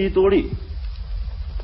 一多力，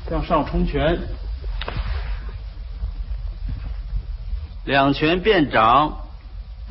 向上冲拳，两拳变掌，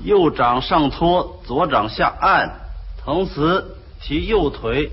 右掌上托，左掌下按，同时提右腿，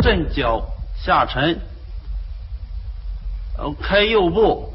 正脚下沉，开右步，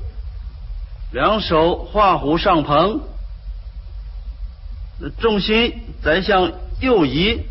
两手画弧上棚，重心再向右移。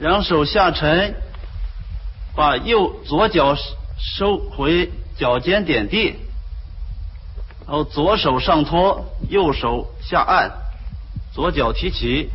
两手下沉，把右左脚收回脚尖点地，然后左手上托，右手下按，左脚提起。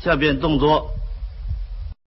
下边动作